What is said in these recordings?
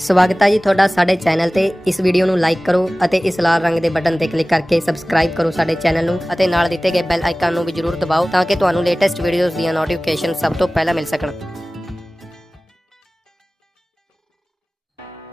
ਸਵਾਗਤ ਹੈ ਜੀ ਤੁਹਾਡਾ ਸਾਡੇ ਚੈਨਲ ਤੇ। ਇਸ ਵੀਡੀਓ ਨੂੰ ਲਾਈਕ ਕਰੋ ਅਤੇ ਇਸ ਲਾਲ ਰੰਗ ਦੇ ਬਟਨ ਤੇ ਕਲਿੱਕ ਕਰਕੇ ਸਬਸਕ੍ਰਾਈਬ ਕਰੋ ਸਾਡੇ ਚੈਨਲ ਨੂੰ ਅਤੇ ਨਾਲ ਦਿੱਤੇ ਗਏ ਬੈਲ ਆਈਕਨ ਨੂੰ ਵੀ ਜ਼ਰੂਰ ਦਬਾਓ ਤਾਂ ਕਿ ਤੁਹਾਨੂੰ ਲੇਟੈਸਟ ਵੀਡੀਓਜ਼ ਦੀਆਂ ਨੋਟੀਫਿਕੇਸ਼ਨ ਸਭ ਤੋਂ ਪਹਿਲਾਂ ਮਿਲ ਸਕਣ।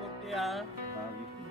ਕੁੱਟਿਆ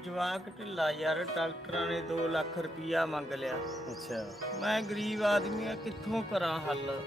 ਜਵਾਕ ਢਿੱਲਾ ਯਾਰ ਡਾਕਟਰਾਂ ਨੇ 2 ਲੱਖ ਰੁਪਈਆ ਮੰਗ ਲਿਆ। ਅੱਛਾ। ਮੈਂ ਗਰੀਬ ਆਦਮੀ ਆ ਕਿੱਥੋਂ ਕਰਾਂ ਹੱਲ?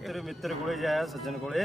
ਤੇਰੇ ਮਿੱਤਰ ਕੋਲੇ ਜਾਇਆ ਸੱਜਣ ਕੋਲੇ?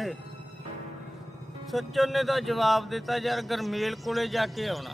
ਸੱਚਨ ਨੇ ਤਾਂ ਜਵਾਬ ਦਿੱਤਾ ਯਾਰ ਗਰਮੇਲ ਕੋਲੇ ਜਾ ਕੇ ਆਉਣਾ।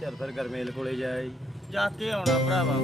ਚੱਲ ਫਿਰ ਗਰਮੇਲ ਕੋਲੇ ਜਾਇਆ ਜਾ। ਕੇ ਆਉਣਾ ਭਰਾਵਾ।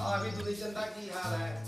ਆ ਵੀ ਤੁਨੀ ਚੰਦਾ ਕੀ ਹਾਲ ਹੈ?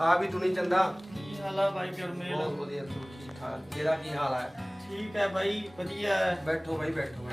ਆ ਵੀ ਤੁਨੀ ਚੰਦਾ? ਕੀ ਹਾਲ ਆ ਗਰਮੇਲ? ਬਹੁਤ ਵਧੀਆ ਤੂੰ ਠੀਕ ਠਾਕ? ਤੇਰਾ ਕੀ ਹਾਲ ਹੈ? ਠੀਕ ਹੈ ਭਾਈ ਵਧੀਆ ਹੈ। ਬੈਠੋ ਬਾਈ ਬੈਠੋ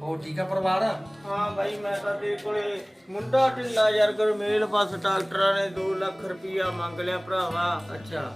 ਹੋਰ ਠੀਕ ਆ ਪਰਿਵਾਰ? ਹਾਂ ਭਾਈ ਮੈਂ ਤਾਂ ਤੇਰੇ ਕੋਲੇ ਮੁੰਡਾ ਢਿੱਲਾ ਯਾਰ ਗਰਮੇਲ ਬਸ ਡਾਕਟਰਾਂ ਨੇ 2 ਲੱਖ ਰੁਪਈਆ ਮੰਗ ਲਿਆ ਭਰਾਵਾ। ਅੱਛਾ।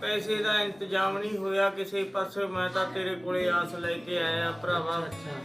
ਪੈਸੇ ਦਾ ਇੰਤਜ਼ਾਮ ਨਹੀਂ ਹੋਇਆ ਕਿਸੇ ਪਾਸੇ। ਮੈਂ ਤਾਂ ਤੇਰੇ ਕੋਲੇ ਆਸ ਲੈ ਕੇ ਆਇਆ ਭਰਾਵਾ। ਅੱਛਾ।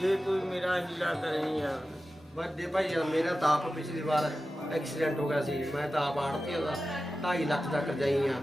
ਜੇ ਕੋਈ ਮੇਰਾ ਹੀਲਾ ਕਰੇ ਯਾਰ ਵੱਡੇ ਭਾਈ ਯਾਰ ਮੇਰਾ ਤਾਂ ਆਪ ਪਿਛਲੀ ਵਾਰ ਐਕਸੀਡੈਂਟ ਹੋ ਗਿਆ ਸੀ। ਮੈਂ ਤਾਂ ਆਪ ਆੜਤੀ ਉਹਦਾ 2.5 ਲੱਖ ਦਾ ਕਰਜਾਈ ਆ।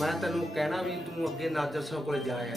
ਮੈਂ ਤੈਨੂੰ ਕਹਿਣਾ ਵੀ ਤੂੰ ਅੱਗੇ ਨਾਜਰ ਸਾਹਿਬ ਕੋਲੇ ਜਾਇਆ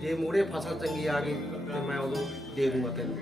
ਜੇ ਮੂਹਰੇ ਫਸਲ ਚੰਗੀ ਆ ਗਈ ਤੇ ਮੈਂ ਉਦੋਂ ਦੇ ਦੂੰਗਾ ਤੈਨੂੰ।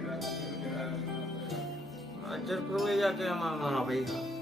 ਅਜਰ ਕੋਲੇ ਜਾ ਕੇ ਆਵਾਂਗਾ। ਹਾਂ ਬਈ ਹਾਂ।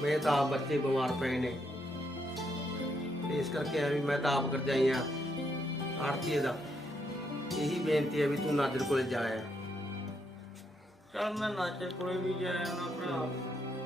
ਮੇਰੇ ਤਾਂ ਆਪ ਬੱਚੇ ਬਿਮਾਰ ਪਏ ਨੇ। ਇਸ ਕਰਕੇ ਆ ਵੀ ਮੈਂ ਤਾਂ ਆਪ ਕਰਜਾਈ ਆ ਆਰਤੀ ਦਾ। ਇਹੀ ਬੇਨਤੀ ਹੈ ਵੀ ਤੂੰ ਨਾਜਰ ਕੋਲੇ ਜਾਇਆ ਚੱਲ ਮੈਂ ਨਾਚਰ ਕੋਲੇ ਵੀ ਜਾਇਆ ਨਾ ਭਰਾ।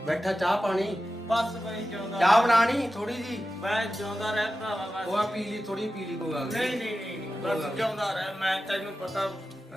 ਬੈਠਾ ਚਾਹ ਪਾਣੀ। ਬਸ ਭਾਈ ਜਿਉਂਦਾ ਚਾਹ ਬਣਾਣੀ ਥੋੜੀ ਜੀ। ਮੈਂ ਜਿਉਂਦਾ ਰਹਿ ਭਰਾਵਾ ਬਸ। ਉਹ ਆ ਪੀ ਲਈ ਥੋੜੀ ਪੀ ਲਈ ਕੋਈ ਗੱਲ ਨਹੀਂ ਨਹੀਂ। ਨਹੀਂ ਬਸ ਜਿਉਂਦਾ ਰਹਿ। ਮੈਂ ਤੈਨੂੰ ਪਤਾ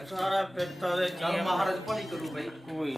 ਸਾਰਾ ਪਿੱਤਾ ਦੇ ਜੀਵਨ ਮਹਾਰਾਜ ਭਲੀ ਕਰੂ ਬਈ। ਕੋਈ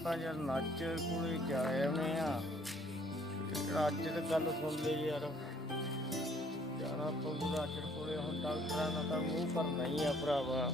ਆਪਾਂ ਯਾਰ ਨਾਚ ਕੋਲੇ ਜਾ ਆਉਨੇ ਆ। ਤੇ ਤੇ ਗੱਲ ਸੁਣਦੇ ਯਾਰ। ਜਾਣਾ ਪਊ ਨਾਚਰ ਕੋਲੇ ਹੁਣ ਡਾਕਟਰਾਂ ਨਾਲ ਤਾਂ ਮੂੰਹ ਕਰਨਾ ਹੀ ਆ ਭਰਾਵਾ।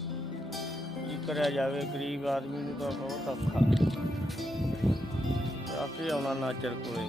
ਕੀ ਕਰਿਆ ਜਾਵੇ, ਗਰੀਬ ਆਦਮੀ ਨੂੰ ਤਾਂ ਬਹੁਤ ਔਖਾ। ਆਪੇ ਆਉਣਾ ਨਾਚਰ ਕੋਲੇ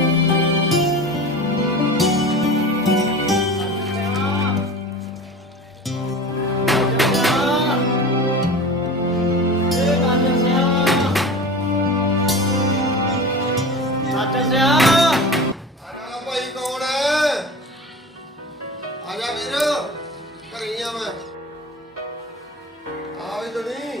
ਆ ਤੁਨੀ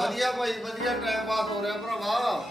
ਵਧੀਆ ਭਾਈ ਵਧੀਆ ਟਾਈਮ ਪਾਸ ਹੋ ਰਿਹਾ ਭਰਾਵਾ।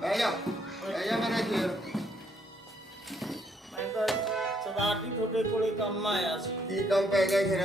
ਬਹਿ ਜਾ ਬਹਿ ਜਾ ਮੇਰੇ ਖੇਰ ਮੈਂ ਤਾਂ ਸਰਦਾਰ ਜੀ ਤੁਹਾਡੇ ਕੋਲੇ ਕੰਮ ਆਇਆ ਸੀ। ਕੀ ਕੰਮ ਪੈ ਗਿਆ ਫਿਰ?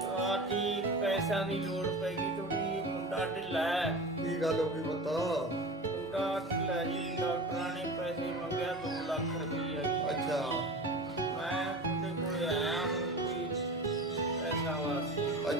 ਸਰਦਾਰ ਜੀ ਪੈਸਿਆਂ ਦੀ ਲੋੜ ਪੈ ਗਈ ਤੁਹਾਡੀ ਮੁੰਡਾ ਢਿੱਲਾ ਹੈ। ਕੀ ਗੱਲ ਹੋ ਗਈ ਪਤਾ? ਮੁੰਡਾ ਢਿੱਲਾ ਜੀ ਡਾਕਟਰਾਂ ਨੇ ਪੈਸੇ ਮੰਗਿਆ 2 ਲੱਖ ਰੁਪਈਆ ਜੀ। ਅੱਛਾ।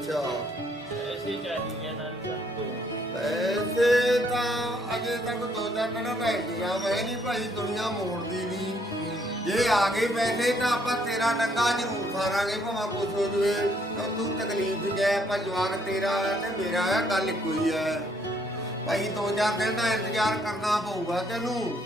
ਅੱਛਾ। ਐਸੀ ਚਾਹੀਦੀ ਹੈ ਨਾਲ ਪੈਸੇ ਤਾਂ ਅਜੇ ਤੱਕ ਦੋ ਚਾਰ ਦਾ ਇੰਤਜ਼ਾਮ ਹੈ ਨਹੀਂ ਭਾਈ ਦੁਨੀਆ ਮੋੜਦੀ ਨਹੀਂ ਜੇ ਆ ਗਏ ਪੈਸੇ ਤਾਂ ਆਪਾਂ ਤੇਰਾ ਡੰਗਾ ਜ਼ਰੂਰ ਸਾਰਾਂਗੇ ਭਾਵੇਂ ਕੁਛ ਹੋ ਜਵੇ। ਤਾਂ ਤਕਲੀਫ ਹੈ ਆਪਾਂ ਜਵਾਕ ਤੇਰਾ ਤੇ ਮੇਰਾ ਹੈ ਗੱਲ ਇੱਕੋ ਹੀ ਹੈ। ਭਾਈ ਦੋ ਚਾਰ ਦਿਨ ਦਾ ਇੰਤਜ਼ਾਰ ਕਰਨਾ ਪਊਗਾ ਤੈਨੂੰ।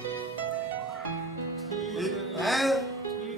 ਹੈ?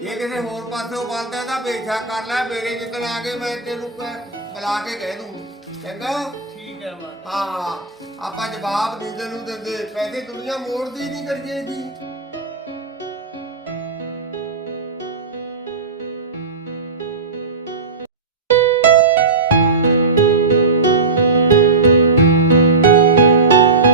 ਇਹ ਕਿਸੇ ਹੋਰ ਪਾਸੋਂ ਬਲਦਾ ਤਾਂ ਬੇਸ਼ੱਕ ਕਰ ਲੈ ਮੇਰੇ ਜਿੱਦਣ ਆ ਕੇ ਮੈਂ ਤੈਨੂੰ ਕ- ਬੁਲਾ ਕੇ ਕਹਿ ਦੂੰ। ਚੰਗਾ? ਠੀਕ ਹੈ ਮਾਂ ਹਾਂ ਆਪਾਂ ਜਵਾਬ ਨਹੀਂ ਤੈਨੂੰ ਦਿੰਦੇ। ਪੈਸੇ ਦੁਨੀਆ ਮੋੜਦੀ ਨਹੀਂ ਕਰੀਏ ਦੀ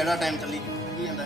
ਇਹਦਾ ਟਾਈਮ ਚੱਲੀ ਕੀ ਜਾਂਦਾ।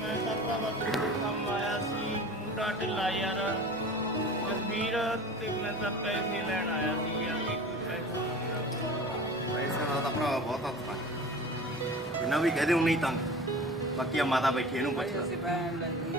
ਮੈਂ ਤਾਂ ਭਰਾਵਾ ਤੇਰੇ ਕੰਮ ਆਇਆ ਸੀ ਮੁੰਡਾ ਢਿੱਲਾ ਯਾਰ। ਜਸਵੀਰ ਤੇ ਮੈਂ ਤਾਂ ਪੈਸੇ ਲੈਣ ਆਇਆ ਸੀ ਯਾਰ ਕਿ ਕੋਈ ਪੈਸਾ ਮੰਗਦਾ ਪੈਸੇ ਦਾ ਤਾਂ ਭਰਾ ਬਹੁਤ ਹੱਥ ਪਾ ਜਿੰਨਾ ਵੀ ਕਹਦੇ ਉਨਾ ਹੀ ਤੰਗ। ਬਾਕੀ ਆ ਮਾਤਾ ਬੈਠੀ ਇਹਨੂੰ ਪੁੱਛ ਭਾਈ ਲੈ। ਅਸੀਂ ਬੈਨ ਲੈਂਦੀ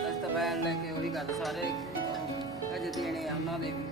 ਅਸੀਂ ਤਾਂ ਬੈਨ ਲੈ ਕੇ ਉਹੀ ਗੱਲ ਸਾਰੇ ਅਜੇ ਦੇਣੇ ਆ ਉਹਨਾਂ ਦੇ ਵੀ।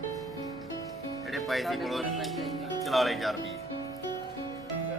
ਜਿਹੜੇ ਪੈਸੇ ਸਾਡੇ ਕੋਲੋਂ ਕੋਲ ਪੈਸੇ ਹੀ ਆ। ਚਲਾ ਲੈ 4 ਰੁਪਏ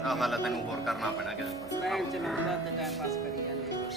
ਆ ਹਾਲਾ ਤੈਨੂੰ ਹੋਰ ਕਰਨਾ ਪੈਣਾ ਕਿਸੇ ਪਾਸੇ। ਬੈਨ ਚਲਾਉਂਦਾ ਤੇ ਟਾਈਮ ਪਾਸ ਕਰੀ ਜਾਂਦੇ ਆ।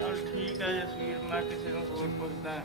ਚਲ ਠੀਕ ਹੈ ਜਸਵੀਰ ਮੈਂ ਕਿਸੇ ਨੂੰ ਹੋਰ ਪੁੱਛਦਾ।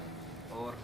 ਹੋਰ?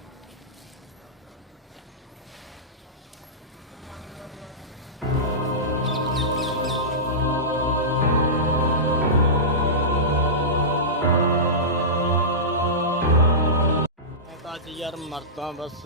ਮੈਂ ਤਾਂ ਅੱਜ ਯਾਰ ਮਰਦਾ ਬਸ।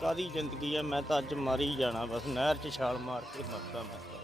ਕਾਦੀ ਜ਼ਿੰਦਗੀ ਹੈ ਮੈਂ ਤਾਂ ਅੱਜ ਮਰ ਹੀ ਜਾਣਾ, ਬਸ ਨਹਿਰ 'ਚ ਛਾਲ ਮਾਰ ਕੇ ਮਰਦਾ ਮੈਂ। ਤਾਂ।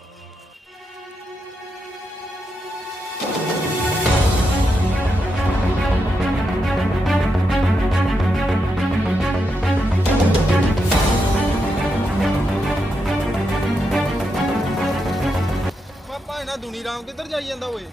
ਪਾਪਾ ਦੁਨੀ ਰਾਮ ਕਿੱਧਰ ਜਾਈ ਜਾਂਦਾ ਓਏ?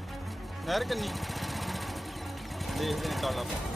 ਨਹਿਰ ਕੰਨੀ? ਦੇਖਦੇ ਨੇ ਚੱਲ ਆਪਾਂ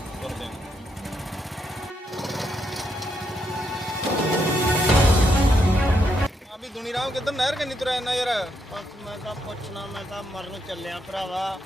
ਦੁਨੀ ਰਾਮ ਕਿੱਧਰ ਨਹਿਰ ਕੰਨੀ ਤੁਰਿਆ ਜਾਂਦਾ ਯਾਰ? ਬਸ ਮੈਂ ਤਾਂ ਪੁੱਛਣਾ ਮੈਂ ਤਾਂ ਮਰਨ ਚੱਲਿਆ ਭਰਾਵਾ।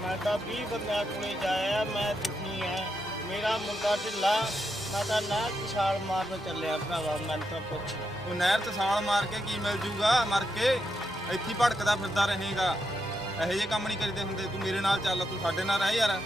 ਮੈਂ ਤਾਂ 20 ਬੰਦਿਆਂ ਕੋਲੇ ਜਾਇਆ ਮੈਂ ਦੁਖੀ ਆ। ਮੇਰਾ ਮੁੰਡਾ ਢਿੱਲਾ ਮੈਂ ਤਾਂ ਨਾ ਛਾਲ ਮਾਰਨ ਚੱਲਿਆ ਭਰਾਵਾ ਮੈਂ ਤਾਂ ਪੁੱਛ। ਉਹ ਨਹਿਰ ਤੇ ਸਾਲ ਮਾਰ ਕੇ ਕੀ ਮਿਲ ਜੂਗਾ? ਮਰ ਕੇ ਇੱਥੇ ਹੀ ਭਟਕਦਾ ਫਿਰਦਾ ਰਹੇਗਾ। ਇਹੋ ਜਿਹੇ ਕੰਮ ਨਹੀਂ ਕਰੀਦੇ ਹੁੰਦੇ। ਤੂੰ ਮੇਰੇ ਨਾਲ ਚੱਲ ਤੂੰ ਸਾਡੇ ਨਾਲ ਰਹਿ ਯਾਰ।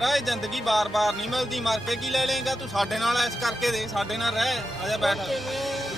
ਰਾਏ ਜ਼ਿੰਦਗੀ ਬਾਰ-ਬਾਰ ਨਹੀਂ ਮਿਲਦੀ। ਮਰ ਕੇ ਕੀ ਲੈ ਲੇਗਾ ਤੂੰ ਸਾਡੇ ਨਾਲ ਐਸ ਕਰਕੇ ਦੇ। ਸਾਡੇ ਨਾਲ ਰਹਿ ਆ ਜਾ ਬੈਠ।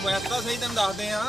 ਤੂੰ ਸਹੀ ਤੈਨੂੰ ਦੱਸਦੇ ਆ।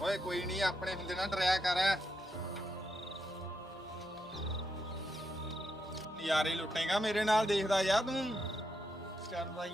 ਓਏ ਕੋਈ ਨਹੀਂ ਆਪਣੇ ਹੁੰਦੇ ਨਾ ਡਰਿਆ ਕਰ। ਨਜ਼ਾਰੇ ਲੁੱਟੇਗਾ ਮੇਰੇ ਨਾਲ ਦੇਖਦਾ ਯਾ ਤੂੰ। ਚੱਲ ਬਾਈ।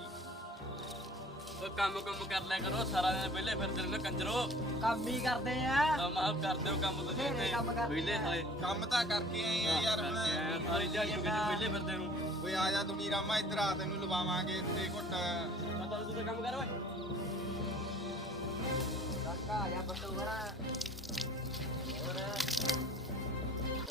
ਉਹ ਕੰਮ ਕੰਮ ਕਰ ਲਿਆ ਕਰੋ ਸਾਰਾ ਦਿਨ ਵਿਹਲੇ ਫਿਰਦੇ ਰਹਿੰਦੇ ਕੰਜਰੋ। ਕੰਮ ਹੀ ਕਰਦੇ ਆ। ਕੰਮ ਆਪ ਕਰਦੇ ਹੋ ਕੰਮ ਤੁਸੀਂ ਇੱਥੇ ਵਿਹਲੇ ਸਾਲੇ। ਕੰਮ ਤਾਂ ਕਰਕੇ ਆਏ ਆ ਯਾਰ ਹੁਣ। ਸਾਰੀ ਦਿਹਾੜੀ ਵਿਹਲੇ ਫਿਰਦੇ ਨੂੰ ਓਏ ਆ ਜਾ ਦੁਨੀ ਰਾਮਾ ਇੱਧਰ ਆ ਤੈਨੂੰ ਲਵਾਵਾਂਗੇ ਇੱਥੇ ਘੁੱਟ।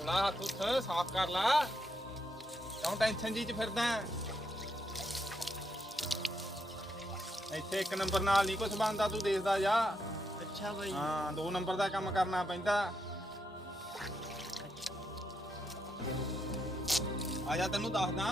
ਲਾ ਹੱਥ ਉੱਠ ਸਾਫ਼ ਕਰ ਲਾ। ਕਿਉਂ ਟੈਨਸ਼ਨ ਜੀ ਚ ਫਿਰਦਾ? ਇੱਥੇ ਇੱਕ ਨੰਬਰ ਨਾਲ ਨਹੀਂ ਕੁਝ ਬਣਦਾ ਤੂੰ ਦੇਖਦਾ ਜਾ। ਅੱਛਾ ਬਾਈ। ਹਾਂ ਦੋ ਨੰਬਰ ਦਾ ਕੰਮ ਕਰਨਾ ਪੈਂਦਾ। ਆ ਜਾ ਤੈਨੂੰ ਦੱਸਦਾ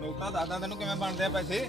ਨੋਟਾਂ ਦੱਸਦਾ ਤੈਨੂੰ ਕਿਵੇਂ ਬਣਦੇ ਆ ਪੈਸੇ।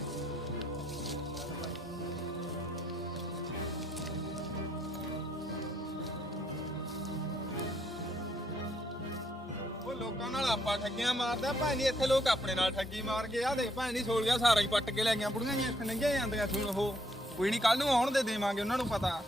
ਉਹ ਲੋਕਾਂ ਨਾਲ ਆਪਾਂ ਠੱਗੀਆਂ ਮਾਰਦਾ ਭਾਈ ਨਹੀਂ ਇੱਥੇ ਲੋਕ ਆਪਣੇ ਨਾਲ ਠੱਗੀ ਮਾਰ ਕੇ ਆ ਦੇਖ ਭਾਈ ਨਹੀਂ ਸੋਲ ਗਿਆ ਸਾਰਾ ਹੀ ਪੱਟ ਕੇ ਲੈ ਗਈਆਂ ਬੁੜੀਆਂ ਜੀ ਇੱਥੇ ਲੰਘੀਆਂ ਜਾਂਦੀਆਂ ਸੁਣ ਉਹ। ਕੋਈ ਨਹੀਂ ਕੱਲ ਨੂੰ ਆਉਣ ਦੇ ਦੇਵਾਂਗੇ ਉਹਨਾਂ ਨੂੰ ਪਤਾ।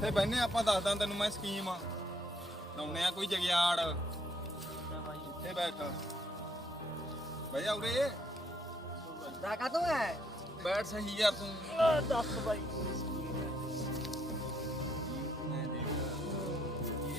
ਫੇ ਬੈਨੇ ਆਪਾਂ ਦੱਸਦਾ ਤੈਨੂੰ ਮੈਂ ਸਕੀਮ। ਲਾਉਣੇ ਆ ਕੋਈ ਜਗਿਆੜ। ਇੱਥੇ ਬੈਠ। ਬਈ ਜਾ ਉਰੇ। ਦਾ ਕਾ ਤੂੰ ਹੈ ਬੈਠ ਸਹੀ ਯਾਰ ਤੂੰ। ਦੱਸ ਬਾਈ।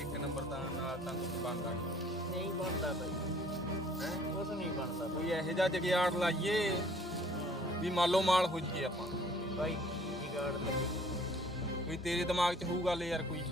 ਇੱਕ ਨੰਬਰ ਦਾ ਨਾਲ ਤਾਂ ਕੁਝ ਬਣਦਾ ਨਹੀਂ ਨਹੀਂ ਬਣਦਾ ਬਾਈ। ਹੈ? ਕੁਝ ਨਹੀਂ ਬਣਦਾ ਕੋਈ ਇਹੋ ਜਿਹਾ ਜਗਿਆੜ ਲਾਈਏ ਵੀ ਮਾਲੋ ਮਾਲ ਹੋ ਜਾਈਏ ਆਪਾਂ। ਬਾਈ ਵਿਗਾੜ ਲੱਗੀ ਕੋਈ ਤੇਰੇ ਦਿਮਾਗ 'ਚ ਹੋਊ ਗੱਲ ਯਾਰ ਕੋਈ।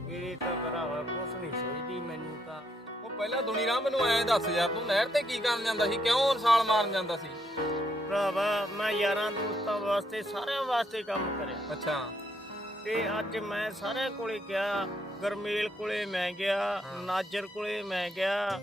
ਮੇਰੇ ਤਾਂ ਭਰਾਵਾ ਕੁਝ ਨਹੀਂ ਸੋਚਦੀ ਮੈਨੂੰ ਤਾਂ। ਉਹ ਪਹਿਲਾਂ ਦੁਨੀ ਰਾਮ ਮੈਨੂੰ ਐਂ ਦੱਸ ਯਾਰ ਤੂੰ ਨਹਿਰ ਤੇ ਕੀ ਕਰਨ ਜਾਂਦਾ ਸੀ? ਕਿਉਂ ਰਸਾਲ ਮਾਰਨ ਜਾਂਦਾ ਸੀ? ਭਰਾਵਾ ਮੈਂ ਯਾਰਾਂ ਦੋਸਤਾਂ ਵਾਸਤੇ ਸਾਰਿਆਂ ਵਾਸਤੇ ਕੰਮ ਕਰਿਆ। ਅੱਛਾ। ਤੇ ਅੱਜ ਮੈਂ ਸਾਰਿਆਂ ਕੋਲੇ ਗਿਆ ਗਰਮੇਲ ਕੋਲੇ ਮੈਂ ਗਿਆ ਨਾਜਰ ਕੋਲੇ ਮੈਂ ਗਿਆ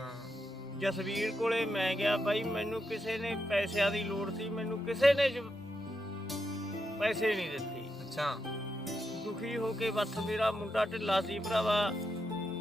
ਜਸਵੀਰ ਕੋਲੇ ਮੈਂ ਗਿਆ। ਬਾਈ ਮੈਨੂੰ ਕਿਸੇ ਨੇ ਪੈਸਿਆਂ ਦੀ ਲੋੜ ਸੀ ਮੈਨੂੰ ਕਿਸੇ ਨੇ ਜ- ਪੈਸੇ ਨਹੀਂ ਦਿੱਤੇ। ਅੱਛਾ। ਦੁਖੀ ਹੋ ਕੇ ਬਸ ਮੇਰਾ ਮੁੰਡਾ ਢਿੱਲਾ ਸੀ ਭਰਾਵਾ।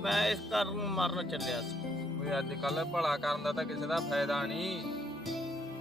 ਮੈਂ ਇਸ ਘਰ ਨੂੰ ਮਰਨ ਚੱਲਿਆ ਸੀ। ਕੋਈ ਅੱਜ ਕੱਲ ਭਲਾ ਕਰਨ ਦਾ ਤਾਂ ਕਿਸੇ ਦਾ ਫਾਇਦਾ ਨਹੀਂ।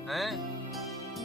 ਹੈ?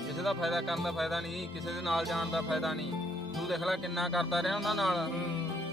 ਕਿਸੇ ਦਾ ਫਾਇਦਾ ਕਰਨ ਦਾ ਫਾਇਦਾ ਨਹੀਂ ਕਿਸੇ ਦੇ ਨਾਲ ਜਾਣ ਦਾ ਫਾਇਦਾ ਨਹੀਂ। ਤੂੰ ਦੇਖ ਲੈ ਕਿੰਨਾ ਕਰਦਾ ਰਿਹਾ ਉਹਨਾਂ ਨਾਲ।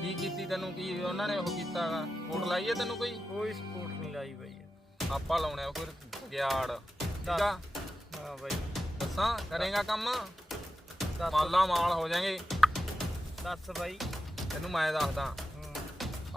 ਕੀ ਕੀਤੀ ਤੈਨੂੰ ਕੀ ਉਹਨਾਂ ਨੇ ਉਹ ਕੀਤਾ? ਕੋਟ ਲਾਈਏ ਤੈਨੂੰ ਕੋਈ? ਕੋਈ ਸਪੋਰਟ ਨਹੀਂ ਲਾਈ ਬਾਈ। ਆਪਾਂ ਲਾਉਣੇ ਕੋਈ ਗਿਆੜ ਠੀਕ ਆ? ਹਾਂ ਬਾਈ। ਦੱਸਾਂ? ਕਰੇਗਾ ਕੰਮ? ਦੱਸ। ਮਾਲਾ ਮਾਲ ਹੋ ਜਾਣਗੇ ਦੱਸ ਬਾਈ। ਤੈਨੂੰ ਮੈਂ ਦੱਸਦਾ। ਹੂੰ,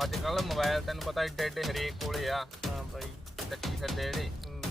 ਅੱਜ ਕੱਲ ਮੋਬਾਈਲ ਤੈਨੂੰ ਪਤਾ ਏਡੇ ਏਡੇ ਹਰੇਕ ਕੋਲੇ ਆ। ਹਾਂ ਬਾਈ। ਚੱਕੀ ਫਿਰਦੇ ਜਿਹੜੇ ਹੂੰ,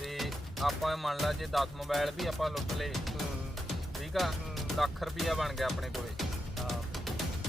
ਤੇ ਆਪਾਂ ਮੰਨ ਲਾ ਜੇ 10 ਮੋਬਾਈਲ ਵੀ ਆਪਾਂ ਲੁੱਟ ਲਏ। ਹੂੰ, ਠੀਕ ਆ? ਲੱਖ ਰੁਪਈਆ ਬਣ ਗਿਆ ਆਪਣੇ ਕੋਲੇ। ਹਾਂ।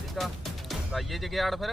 ਠੀਕ ਆ? ਲਾਈਏ ਜਗਿਆੜ ਫਿਰ।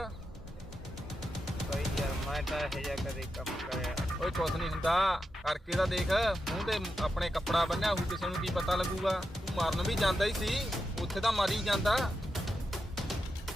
ਬਾਈ ਯਾਰ ਮੈਂ ਤਾਂ ਇਹ ਜਿਹਾ ਕਦੇ ਕੰਮ ਕਰਿਆ। ਓਏ ਕੁਛ ਨਹੀਂ ਹੁੰਦਾ ਕਰਕੇ ਤਾਂ ਦੇਖ ਮੂੰਹ ਤੇ ਆਪਣੇ ਕੱਪੜਾ ਬੰਨਿਆ ਹੋਊ ਕਿਸੇ ਨੂੰ ਕੀ ਪਤਾ ਲੱਗੂਗਾ। ਤੂੰ ਮਾਰਨ ਵੀ ਜਾਂਦਾ ਹੀ ਸੀ ਉੱਥੇ ਤਾਂ ਮਰ ਹੀ ਜਾਂਦਾ।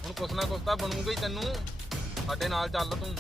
ਹੁਣ ਕੁਛ ਨਾ ਕੁਛ ਤਾਂ ਬਣੂਗਾ ਹੀ ਤੈਨੂੰ ਸਾਡੇ ਨਾਲ ਚੱਲ ਤੂੰ।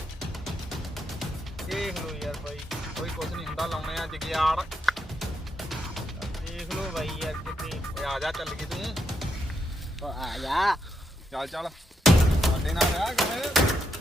ਦੇਖ ਲਓ ਯਾਰ ਬਾਈ। ਕੋਈ ਕੁਛ ਨਹੀਂ ਹੁੰਦਾ ਲਾਉਣੇ ਆ ਜਗਿਆੜ। ਦੇਖ ਲਓ ਬਾਈ ਯਾਰ ਕਿਤੇ। ਓਏ ਆ ਜਾ ਚੱਲ ਗਈ ਤੂੰ। ਆ ਜਾ। ਚੱਲ ਚੱਲ। ਸਾਡੇ ਨਾਲ ਰਹਿ ਕਰ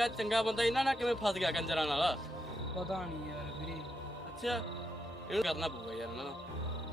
ਵਰਗਾ ਚੰਗਾ ਬੰਦਾ ਇਹਨਾਂ ਨਾਲ ਕਿਵੇਂ ਫਸ ਗਿਆ ਕੰਜਰਾਂ ਨਾਲ? ਪਤਾ ਨਹੀਂ ਯਾਰ ਵੀਰੇ। ਅੱਛਾ। ਇਹਨੂੰ ਕਰਨਾ ਪਊਗਾ ਯਾਰ ਇਹਨਾਂ ਦਾ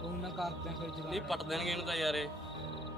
ਉਹ ਨਾ ਕਰਦੇ ਫਿਰ ਨਹੀਂ ਪਟ ਦੇਣਗੇ ਇਹਨੂੰ ਤਾਂ ਯਾਰ ਇਹ।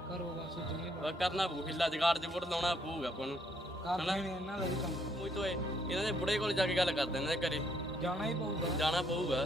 ਕਰੋ ਬਸ ਜਿਵੇਂ ਬਸ ਕਰਨਾ ਪਊ ਹਿੱਲਾ ਜਗਾੜ ਜਗੁੜ ਲਾਉਣਾ ਪਊਗਾ ਆਪਾਂ ਨੂੰ। ਕਰ ਦੇਣੇ ਇਹਨਾਂ ਦਾ ਵੀ ਕੰਮ। ਉਹ ਤੋਂ ਇਹ ਇਹਨਾਂ ਦੇ ਬੁੜੇ ਕੋਲ ਜਾ ਕੇ ਗੱਲ ਕਰਦੇ ਇਹਨਾਂ ਦੇ ਘਰੇ। ਜਾਣਾ ਹੀ ਪਊਗਾ। ਜਾਣਾ ਪਊਗਾ।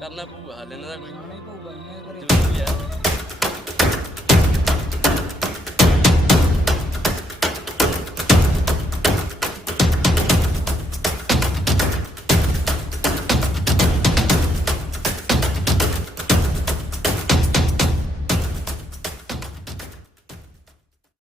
ਕਰਨਾ ਪਊਗਾ ਹੱਲ ਇਹਨਾਂ ਦਾ ਕੋਈ ਜਾਣਾ ਹੀ ਪਊਗਾ ਇਹਨਾਂ ਦੇ ਘਰੇ।